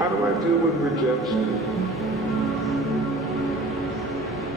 How do I deal with rejection?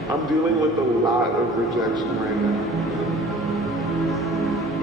I'm dealing with a lot of rejection right now.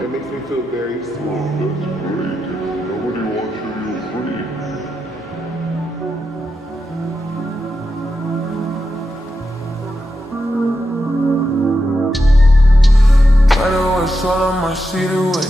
It makes me feel very small. That's great. Nobody wants you to feel free. Try to wash all of my shit away.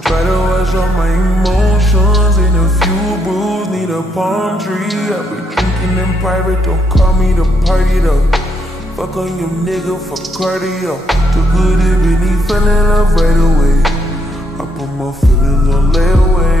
Try to wash all my emotions in a few brews. A palm tree. I be drinking in private. Don't call me to party though. Fuck on your nigga for cardio. Too good if he fell in love right away. I put my feelings on layaway.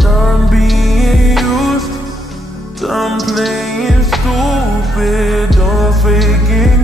Done being used. Done playing stupid. Done faking cool.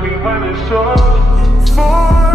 Got me running short. Far,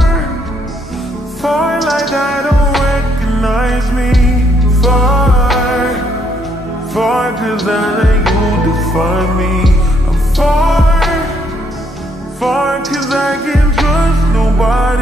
far like I don't recognize me. Far, far cause I let you define me. I'm far. Far cause I can trust nobody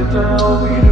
it every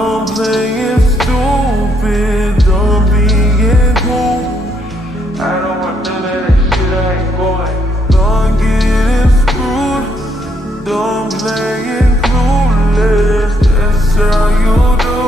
Don't stupid Don't cool I don't want none of that shit, I ain't going. Don't screwed, don't clueless, that's how you do.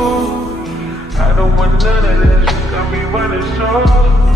I don't want none of that running short.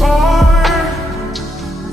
Far.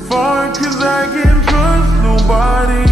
Far cause I can't trust nobody.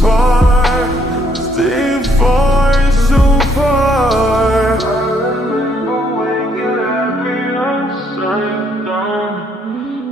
Far, stay far, so far. I remember when you had me upside down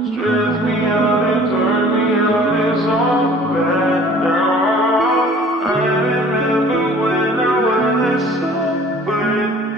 Stress me out and me out, it's all bad now. I remember when I sober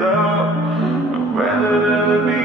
out. I'd rather than be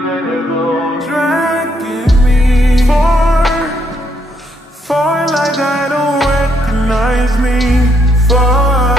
Dragging me far, far like I don't recognize me Far,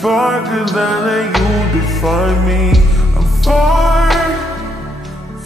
far cause I let you define me I'm far,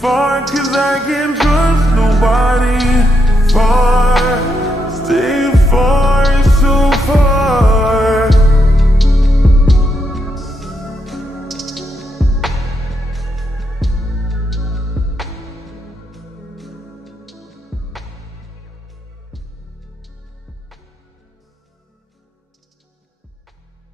far cause I can't.